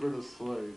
Thank you slave.